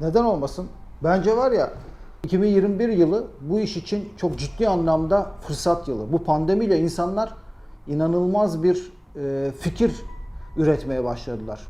Neden olmasın? Bence var ya 2021 yılı bu iş için çok ciddi anlamda fırsat yılı. Bu pandemiyle insanlar inanılmaz bir e, fikir üretmeye başladılar.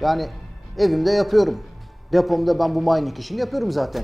Yani evimde yapıyorum. Depomda ben bu mining işini yapıyorum zaten.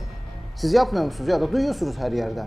Siz yapmıyor musunuz ya da duyuyorsunuz her yerden.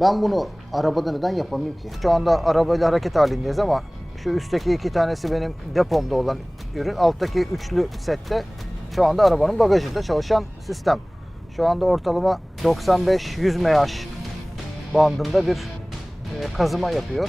Ben bunu arabada neden yapamayayım ki? Şu anda arabayla hareket halindeyiz ama şu üstteki iki tanesi benim depomda olan ürün. Alttaki üçlü sette şu anda arabanın bagajında çalışan sistem. Şu anda ortalama 95-100 MH bandında bir e, kazıma yapıyor.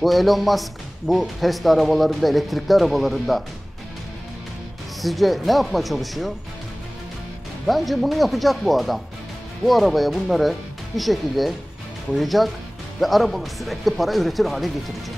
Bu Elon Musk bu Tesla arabalarında, elektrikli arabalarında sizce ne yapmaya çalışıyor? Bence bunu yapacak bu adam. Bu arabaya bunları bir şekilde koyacak ve arabalar sürekli para üretir hale getirecek.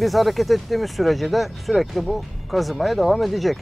Biz hareket ettiğimiz sürece de sürekli bu kazımaya devam edecek.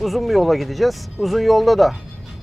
Uzun bir yola gideceğiz. Uzun yolda da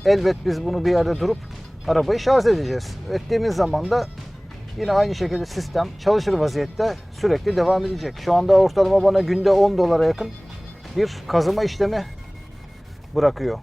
elbet biz bunu bir yerde durup arabayı şarj edeceğiz. Ettiğimiz zaman da yine aynı şekilde sistem çalışır vaziyette sürekli devam edecek. Şu anda ortalama bana günde 10 dolara yakın bir kazıma işlemi bırakıyor.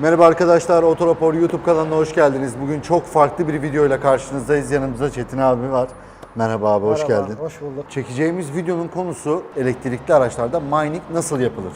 Merhaba arkadaşlar, Otorapor YouTube kanalına hoş geldiniz. Bugün çok farklı bir videoyla karşınızdayız. Yanımızda Çetin abi var. Merhaba abi, hoş Merhaba, geldin. Hoş bulduk. Çekeceğimiz videonun konusu elektrikli araçlarda mining nasıl yapılır?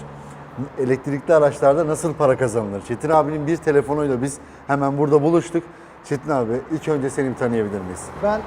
Elektrikli araçlarda nasıl para kazanılır? Çetin abinin bir telefonuyla biz hemen burada buluştuk. Çetin abi ilk önce seni bir tanıyabilir miyiz? Ben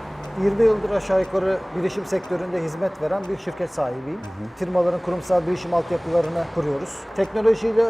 20 yıldır aşağı yukarı bilişim sektöründe hizmet veren bir şirket sahibiyim. Firmaların kurumsal bilişim altyapılarını kuruyoruz. Teknolojiyle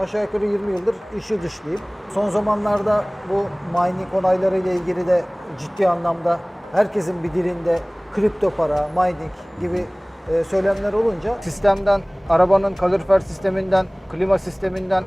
aşağı yukarı 20 yıldır işi dışlıyım. Son zamanlarda bu mining onayları ile ilgili de ciddi anlamda herkesin bir dilinde kripto para, mining gibi e, söylemler olunca sistemden, arabanın kalorifer sisteminden, klima sisteminden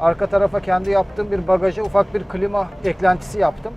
arka tarafa kendi yaptığım bir bagaja ufak bir klima eklentisi yaptım.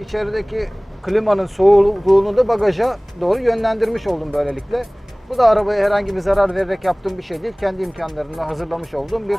İçerideki klimanın soğuğunu da bagaja doğru yönlendirmiş oldum böylelikle. Bu da arabaya herhangi bir zarar vererek yaptığım bir şey değil. Kendi imkanlarımla hazırlamış olduğum bir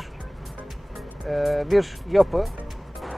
e, bir yapı.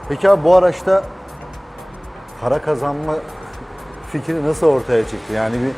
Peki abi bu araçta para kazanma fikri nasıl ortaya çıktı? Yani bir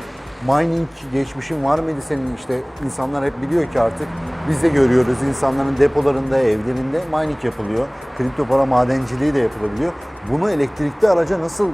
mining geçmişin var mıydı senin işte insanlar hep biliyor ki artık biz de görüyoruz insanların depolarında, evlerinde mining yapılıyor. Kripto para madenciliği de yapılabiliyor. Bunu elektrikli araca nasıl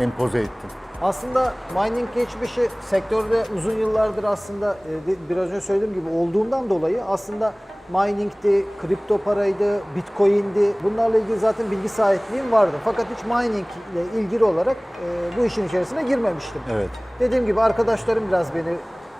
empoze ettin? Aslında mining geçmişi sektörde uzun yıllardır aslında e, biraz önce söylediğim gibi olduğundan dolayı aslında miningdi, kripto paraydı, bitcoin'di. Bunlarla ilgili zaten bilgi sahipliğim vardı. Fakat hiç mining ile ilgili olarak e, bu işin içerisine girmemiştim. Evet. Dediğim gibi arkadaşlarım biraz beni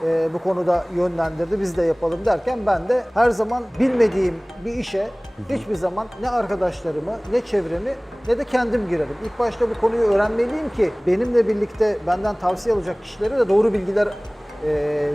e, bu konuda yönlendirdi. Biz de yapalım derken ben de her zaman bilmediğim bir işe hiçbir zaman ne arkadaşlarımı, ne çevremi ne de kendim girerim. İlk başta bu konuyu öğrenmeliyim ki benimle birlikte benden tavsiye alacak kişilere de doğru bilgiler e,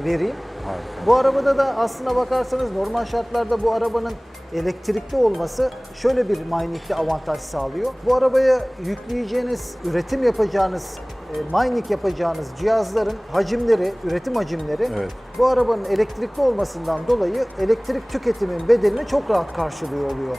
vereyim. Harika. Bu arabada da aslına bakarsanız normal şartlarda bu arabanın elektrikli olması şöyle bir mining'de avantaj sağlıyor. Bu arabaya yükleyeceğiniz, üretim yapacağınız, e, mining yapacağınız cihazların hacimleri, üretim hacimleri Evet. bu arabanın elektrikli olmasından dolayı elektrik tüketimin bedelini çok rahat karşılıyor oluyor.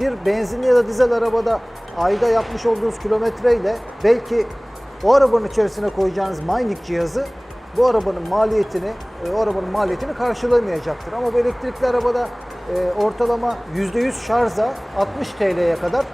Bir benzinli ya da dizel arabada ayda yapmış olduğunuz kilometreyle belki o arabanın içerisine koyacağınız mining cihazı bu arabanın maliyetini, e, o arabanın maliyetini karşılamayacaktır. Ama bu elektrikli arabada e, ortalama %100 şarja 60 TL'ye kadar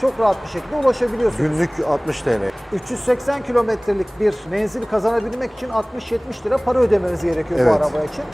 çok rahat bir şekilde ulaşabiliyorsunuz. Günlük 60 TL. 380 kilometrelik bir menzil kazanabilmek için 60-70 lira para ödemeniz gerekiyor Evet. bu araba için.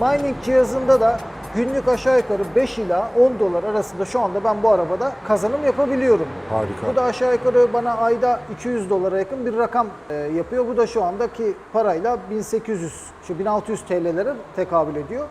Mining cihazında da günlük aşağı yukarı 5 ila 10 dolar arasında şu anda ben bu arabada kazanım yapabiliyorum. Harika. Bu da aşağı yukarı bana ayda 200 dolara yakın bir rakam e, yapıyor. Bu da şu andaki parayla 1800, şu 1600 TL'lere tekabül ediyor.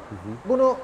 Bunu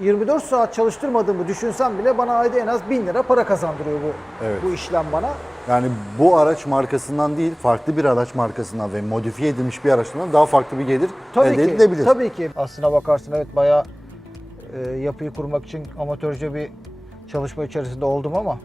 24 saat çalıştırmadığımı düşünsem bile bana ayda en az 1000 lira para kazandırıyor bu Evet. bu işlem bana. Yani bu araç markasından değil, farklı bir araç markasından ve modifiye edilmiş bir araçtan daha farklı bir gelir Tabii elde ki, edilebilir. tabii ki. Aslına bakarsın evet bayağı e, yapıyı kurmak için amatörce bir çalışma içerisinde oldum ama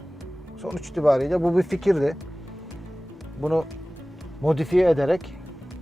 sonuç itibariyle bu bir fikirdi. Bunu modifiye ederek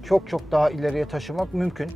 çok çok daha ileriye taşımak mümkün.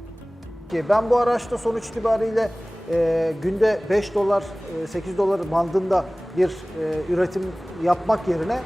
Ki ben bu araçta sonuç itibariyle e, günde 5 dolar, e, 8 dolar bandında bir e, üretim yapmak yerine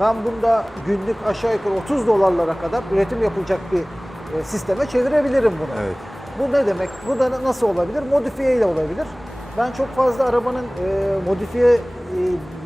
ben bunda günlük aşağı yukarı 30 dolarlara kadar üretim yapılacak bir e, sisteme çevirebilirim bunu. Evet. Bu ne demek? Bu da nasıl olabilir? Modifiye ile olabilir. Ben çok fazla arabanın e, modifiye e,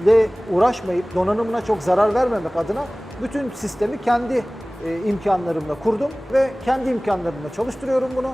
ile uğraşmayıp donanımına çok zarar vermemek adına bütün sistemi kendi e, imkanlarımla kurdum ve kendi imkanlarımla çalıştırıyorum bunu.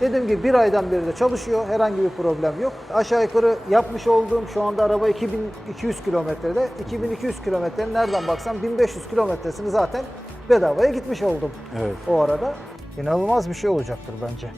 Dediğim gibi bir aydan beri de çalışıyor. Herhangi bir problem yok. Aşağı yukarı yapmış olduğum şu anda araba 2200 kilometrede. 2200 kilometrenin nereden baksam 1500 kilometresini zaten bedavaya gitmiş oldum Evet. o arada. İnanılmaz bir şey olacaktır bence.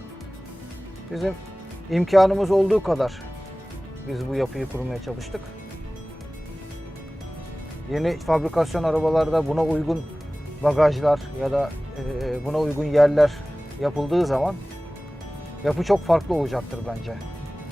Bizim imkanımız olduğu kadar biz bu yapıyı kurmaya çalıştık. Yeni fabrikasyon arabalarda buna uygun bagajlar ya da e, buna uygun yerler yapıldığı zaman yapı çok farklı olacaktır bence.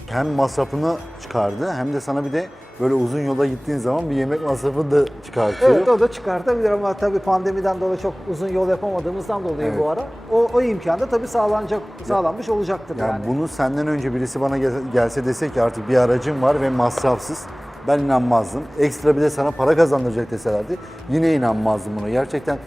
Hem masrafını çıkardı hem de sana bir de böyle uzun yola gittiğin zaman bir yemek masrafı da çıkartıyor. Evet o da çıkartabilir ama tabii pandemiden dolayı çok uzun yol yapamadığımızdan dolayı Evet. bu ara o, o imkan da tabii sağlanacak sağlanmış olacaktır Yani, yani. bunu senden önce birisi bana gel- gelse dese ki artık bir aracım var ve masrafsız ben inanmazdım. Ekstra bir de sana para kazandıracak deselerdi yine inanmazdım buna. Gerçekten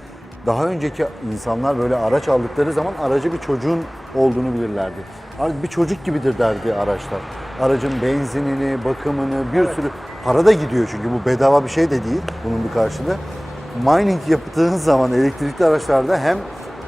daha önceki insanlar böyle araç aldıkları zaman aracı bir çocuğun olduğunu bilirlerdi. Artık bir çocuk gibidir derdi araçlar. Aracın benzinini, bakımını, bir sürü para da gidiyor çünkü bu bedava bir şey de değil bunun bir karşılığı. Mining yaptığın zaman elektrikli araçlarda hem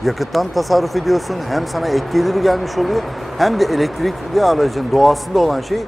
yakıttan tasarruf ediyorsun hem sana ek geliri gelmiş oluyor hem de elektrikli aracın doğasında olan şey e,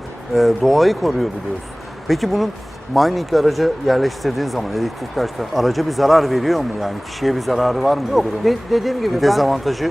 doğayı koruyor biliyorsun. Peki bunun mining araca yerleştirdiğin zaman elektrikli araçta araca bir zarar veriyor mu yani kişiye bir zararı var mı Yok bu durumun? de- dediğim gibi bir ben dezavantajı Ee,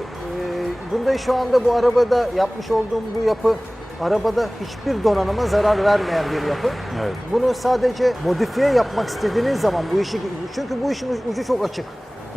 Bunda şu anda bu arabada yapmış olduğum bu yapı arabada hiçbir donanıma zarar vermeyen bir yapı. Evet. Bunu sadece modifiye yapmak istediğiniz zaman bu işi çünkü bu işin ucu çok açık.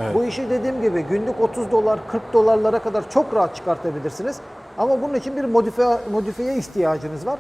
Evet. Bu işi dediğim gibi günlük 30 dolar 40 dolarlara kadar çok rahat çıkartabilirsiniz. Ama bunun için bir modifiye, modifiye ihtiyacınız var.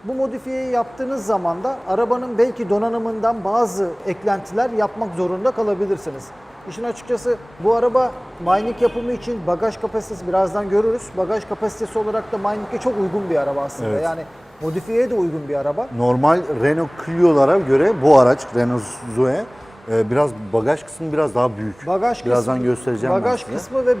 Bu modifiyeyi yaptığınız zaman da arabanın belki donanımından bazı eklentiler yapmak zorunda kalabilirsiniz. İşin açıkçası bu araba mining yapımı için bagaj kapasitesi birazdan görürüz. Bagaj kapasitesi olarak da mining'e çok uygun bir araba aslında. Evet. Yani modifiyeye de uygun bir araba. normal Renault Clio'lara göre bu araç Renault Zoe e, biraz bagaj kısmı biraz daha büyük. Bagaj Birazdan kısmı, göstereceğim Bagaj kısmı ve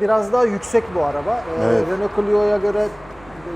biraz daha yüksek bu araba. Ee, Evet. Renault Clio'ya göre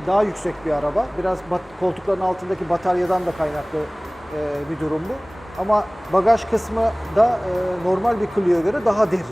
daha yüksek bir araba. Biraz bat- koltukların altındaki bataryadan da kaynaklı e, bir durum bu. Ama bagaj kısmı da e, normal bir Clio'ya göre daha derin.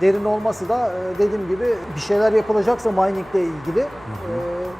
Derin olması da e, dediğim gibi bir şeyler yapılacaksa mining ile ilgili e,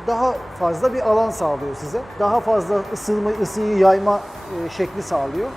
daha fazla bir alan sağlıyor size. Daha fazla ısınma, ısıyı yayma e, şekli sağlıyor.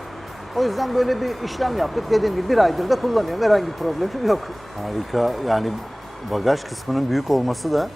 O yüzden böyle bir işlem yaptık. Dediğim gibi bir aydır da kullanıyorum. Herhangi bir problemim yok. Harika. Yani bagaj kısmının büyük olması da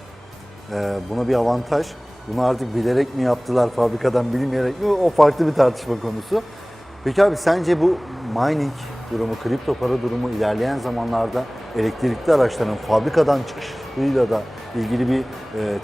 e, buna bir avantaj. Bunu artık bilerek mi yaptılar fabrikadan bilmeyerek mi o farklı bir tartışma konusu. Peki abi sence bu mining durumu, kripto para durumu ilerleyen zamanlarda elektrikli araçların fabrikadan çıkışıyla da ilgili bir e,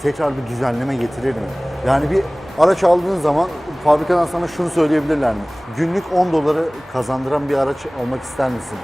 tekrar bir düzenleme getirir mi? Yani bir araç aldığın zaman fabrikadan sana şunu söyleyebilirler mi? Günlük 10 doları kazandıran bir araç almak ister misin?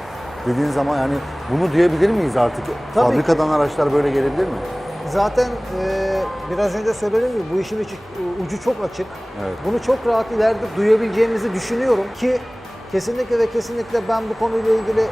Dediğin zaman yani bunu diyebilir miyiz artık? Tabii Fabrikadan araçlar böyle gelebilir mi? Zaten e, biraz önce söylediğim gibi bu işin içi- ucu çok açık. Evet. Bunu çok rahat ileride duyabileceğimizi düşünüyorum ki kesinlikle ve kesinlikle ben bu konuyla ilgili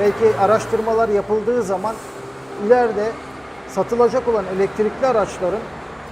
belki araştırmalar yapıldığı zaman ileride satılacak olan elektrikli araçların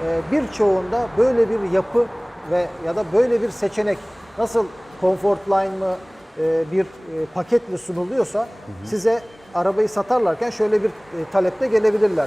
e, birçoğunda böyle bir yapı ve ya da böyle bir seçenek nasıl Comfortline mı e, bir e, paketle sunuluyorsa size arabayı satarlarken şöyle bir e, talepte gelebilirler.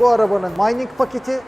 Bu arabanın mining paketi,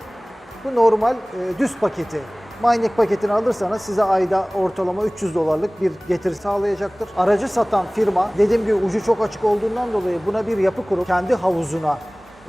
bu normal e, düz paketi. Mining paketini alırsanız size ayda ortalama 300 dolarlık bir getiri sağlayacaktır. Aracı satan firma dediğim gibi ucu çok açık olduğundan dolayı buna bir yapı kurup kendi havuzuna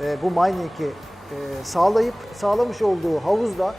e, bu mining'i e, sağlayıp sağlamış olduğu havuzda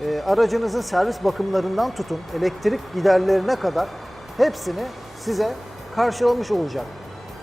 e, aracınızın servis bakımlarından tutun elektrik giderlerine kadar hepsini size karşılamış olacak.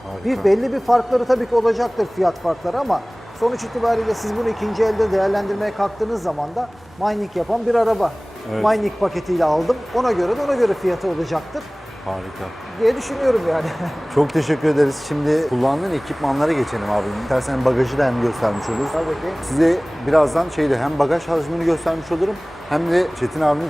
Harika. Bir belli bir farkları tabii ki olacaktır fiyat farkları ama sonuç itibariyle siz bunu ikinci elde değerlendirmeye kalktığınız zaman da mining yapan bir araba. Evet. Mining paketiyle aldım. Ona göre de ona göre fiyatı olacaktır Harika. diye düşünüyorum yani. Çok teşekkür ederiz. Şimdi kullandığın ekipmanlara geçelim abi. İstersen bagajı da hem göstermiş oluruz. Tabii ki. Size birazdan şeyde hem bagaj hacmini göstermiş olurum hem de Çetin abinin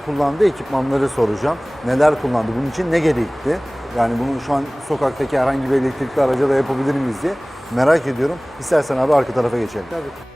kullandığı ekipmanları soracağım. Neler kullandı, bunun için ne gerekti? Yani bunu şu an sokaktaki herhangi bir elektrikli araca da yapabilir miyiz diye merak ediyorum. İstersen abi arka tarafa geçelim. Tabii.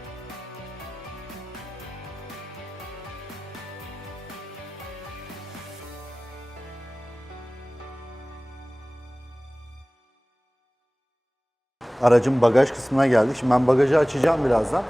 Aracın bagaj kısmına geldik. Şimdi ben bagajı açacağım birazdan.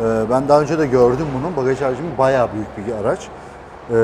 Ee, ben daha önce de gördüm bunu. Bagaj hacmi bayağı büyük bir araç. Ee,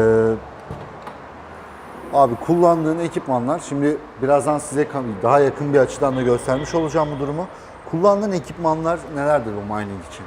abi kullandığın ekipmanlar, şimdi birazdan size daha yakın bir açıdan da göstermiş olacağım bu durumu. Kullandığın ekipmanlar nelerdir bu mining için?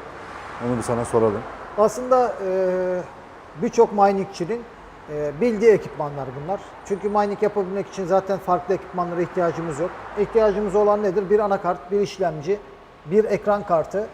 Onu bir sana soralım. Aslında e, birçok miningçinin e, bildiği ekipmanlar bunlar. Çünkü mining yapabilmek için zaten farklı ekipmanlara ihtiyacımız yok. İhtiyacımız olan nedir? Bir anakart, bir işlemci, bir ekran kartı.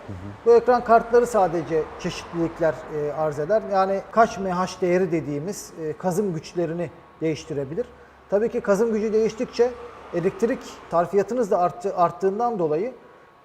Bu ekran kartları sadece çeşitlilikler e, arz eder. Yani kaç mH değeri dediğimiz e, kazım güçlerini değiştirebilir. Tabii ki kazım gücü değiştikçe elektrik tarfiyatınız da arttı, arttığından dolayı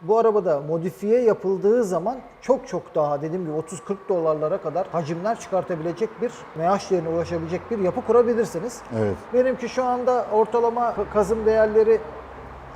bu arabada modifiye yapıldığı zaman çok çok daha dediğim gibi 30-40 dolarlara kadar hacimler çıkartabilecek bir MH değerine ulaşabilecek bir yapı kurabilirsiniz. Evet. Benimki şu anda ortalama kazım değerleri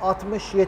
60-70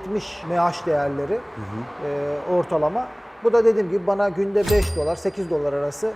MH değerleri e, ortalama. Bu da dediğim gibi bana günde 5 dolar 8 dolar arası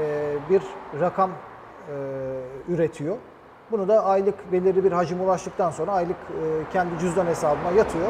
e, bir rakam e, üretiyor. Bunu da aylık belirli bir hacim ulaştıktan sonra aylık e, kendi cüzdan hesabıma yatıyor.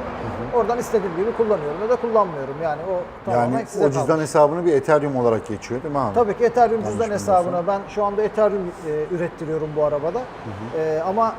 Oradan istediğim gibi kullanıyorum ya da kullanmıyorum. Yani o tamamen Yani size o cüzdan kalmış. hesabını bir Ethereum olarak geçiyor değil mi abi? Tabii ki Ethereum Yanlış cüzdan hesabına ben şu anda Ethereum e, ürettiriyorum bu arabada. E, ama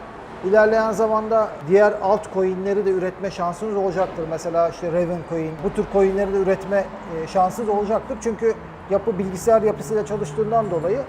ilerleyen zamanda diğer altcoin'leri de üretme şansınız olacaktır. Mesela işte Raven Coin, bu tür coin'leri de üretme e, şansınız olacaktır. Çünkü yapı bilgisayar yapısıyla çalıştığından dolayı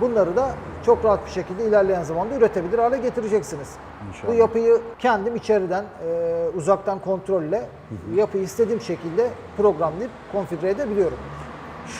bunları da çok rahat bir şekilde ilerleyen zamanda üretebilir hale getireceksiniz. İnşallah. Bu yapıyı kendim içeriden e, uzaktan kontrolle yapıyı istediğim şekilde programlayıp konfigüre edebiliyorum.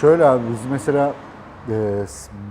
Şöyle abi biz mesela e,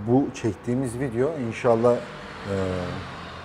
bu çektiğimiz video inşallah e,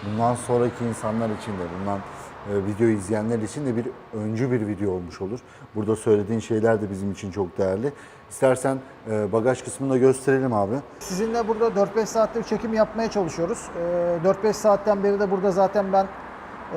bundan sonraki insanlar için de bundan e, video izleyenler için de bir öncü bir video olmuş olur. Burada söylediğin şeyler de bizim için çok değerli. İstersen e, bagaj kısmını da gösterelim abi. Sizinle burada 4-5 saattir çekim yapmaya çalışıyoruz. Ee, 4-5 saatten beri de burada zaten ben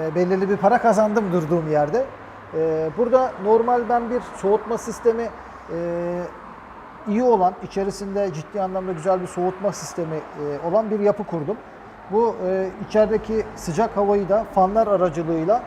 e, belirli bir para kazandım durduğum yerde. Burada normal ben bir soğutma sistemi e, iyi olan, içerisinde ciddi anlamda güzel bir soğutma sistemi e, olan bir yapı kurdum. Bu e, içerideki sıcak havayı da fanlar aracılığıyla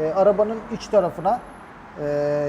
e, arabanın iç tarafına e,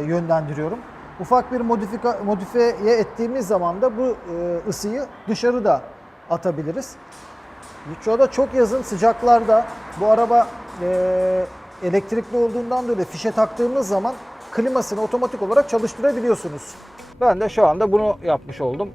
yönlendiriyorum. Ufak bir modifika, modifiye ettiğimiz zaman da bu e, ısıyı dışarı da atabiliriz. Şu anda çok yazın sıcaklarda bu araba e, elektrikli olduğundan dolayı fişe taktığımız zaman klimasını otomatik olarak çalıştırabiliyorsunuz. Ben de şu anda bunu yapmış oldum.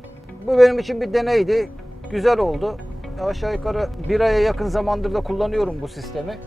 Bu benim için bir deneydi. Güzel oldu. Aşağı yukarı bir aya yakın zamandır da kullanıyorum bu sistemi.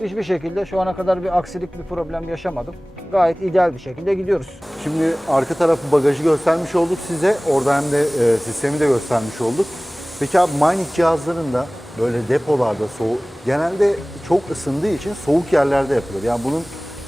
Hiçbir şekilde şu ana kadar bir aksilik, bir problem yaşamadım. Gayet ideal bir şekilde gidiyoruz. Şimdi arka tarafı bagajı göstermiş olduk size. Orada hem de e, sistemi de göstermiş olduk. Peki abi mining cihazlarında böyle depolarda soğuk genelde çok ısındığı için soğuk yerlerde yapılır. Yani bunun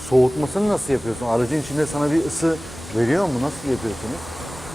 soğutmasını nasıl yapıyorsun? Aracın içinde sana bir ısı veriyor mu? Nasıl yapıyorsunuz?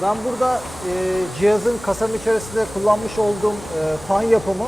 Ben burada e, cihazın kasanın içerisinde kullanmış olduğum e, fan yapımı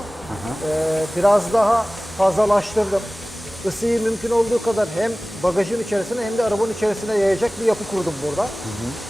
e, biraz daha fazlalaştırdım. Isıyı mümkün olduğu kadar hem bagajın içerisine hem de arabanın içerisine yayacak bir yapı kurdum burada.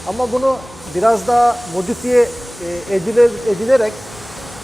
Ama bunu biraz daha modifiye e, edile- edilerek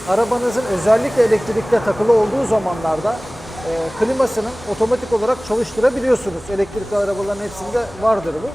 arabanızın özellikle elektrikle takılı olduğu zamanlarda e, klimasının otomatik olarak çalıştırabiliyorsunuz. Elektrikli arabaların hepsinde vardır bu.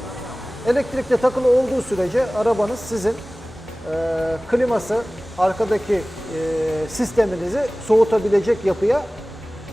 Elektrikle takılı olduğu sürece arabanız sizin e, kliması arkadaki e, sisteminizi soğutabilecek yapıya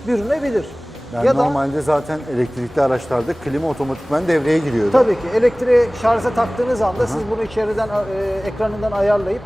bürünebilir. Yani ya da normalde zaten elektrikli araçlarda klima otomatikman devreye giriyor. tabii ki elektriği şarja taktığınız anda siz bunu içeriden e, ekranından ayarlayıp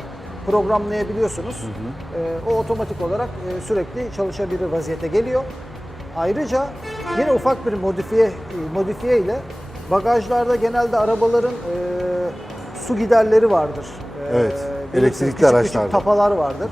programlayabiliyorsunuz. E, o otomatik olarak e, sürekli çalışabilir vaziyete geliyor. Ayrıca yine ufak bir modifiye e, modifiye ile bagajlarda genelde arabaların e, su giderleri vardır. E, Evet, elektrikli küçük küçük araçlarda. tapalar vardır.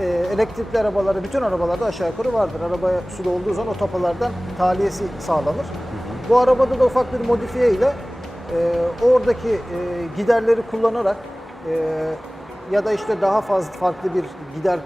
E, elektrikli arabalarda, bütün arabalarda aşağı yukarı vardır. Arabaya su dolduğu zaman o tapalardan tahliyesi sağlanır. Bu arabada da ufak bir modifiye ile e, oradaki e, giderleri kullanarak e, ya da işte daha fazla farklı bir gider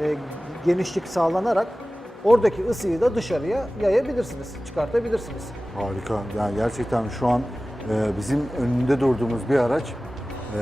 e, genişlik sağlanarak Oradaki ısıyı da dışarıya yayabilirsiniz, çıkartabilirsiniz. Harika. Yani gerçekten şu an e, bizim önünde durduğumuz bir araç e,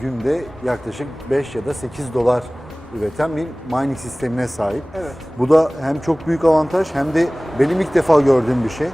günde yaklaşık 5 ya da 8 dolar üreten bir mining sistemine sahip. Evet. Bu da hem çok büyük avantaj hem de benim ilk defa gördüğüm bir şey.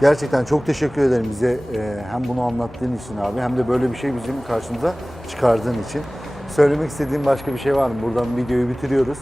Gerçekten çok teşekkür ederim bize e, hem bunu anlattığın için abi hem de böyle bir şey bizim karşımıza çıkardığın için. Söylemek istediğin başka bir şey var mı? Buradan videoyu bitiriyoruz.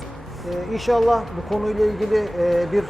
Ee, inşallah bu konuyla ilgili e, bir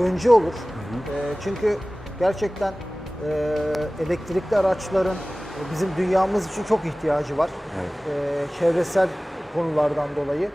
öncü olur. E, çünkü gerçekten e, elektrikli araçların e, bizim dünyamız için çok ihtiyacı var. E, çevresel konulardan dolayı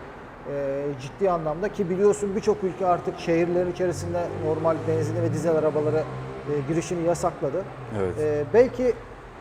e, ciddi anlamda ki biliyorsun birçok ülke artık şehirlerin içerisinde normal benzinli ve dizel arabaları e, girişini yasakladı. Evet. E, belki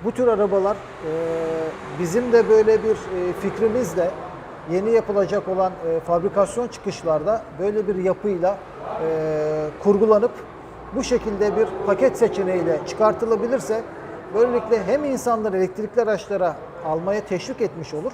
bu tür arabalar e, bizim de böyle bir e, fikrimizle yeni yapılacak olan e, fabrikasyon çıkışlarda böyle bir yapıyla e, kurgulanıp bu şekilde bir paket seçeneğiyle çıkartılabilirse böylelikle hem insanlar elektrikli araçlara almaya teşvik etmiş olur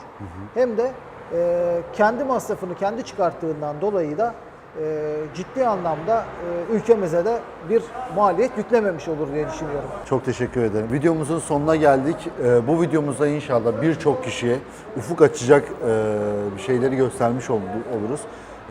hem de e, kendi masrafını kendi çıkarttığından dolayı da e, ciddi anlamda e, ülkemize de bir maliyet yüklememiş olur diye düşünüyorum. Çok teşekkür ederim. Videomuzun sonuna geldik. Ee, bu videomuzda inşallah birçok kişiye ufuk açacak e, şeyleri göstermiş ol- oluruz.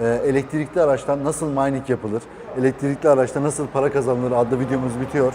Ee, elektrikli araçtan nasıl mining yapılır, elektrikli araçta nasıl para kazanılır adlı videomuz bitiyor.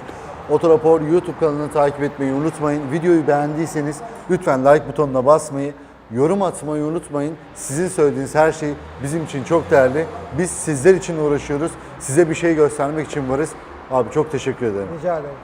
Otorapor YouTube kanalını takip etmeyi unutmayın. Videoyu beğendiyseniz lütfen like butonuna basmayı, yorum atmayı unutmayın. Sizin söylediğiniz her şey bizim için çok değerli. Biz sizler için uğraşıyoruz. Size bir şey göstermek için varız. Abi çok teşekkür ederim. Rica ederim.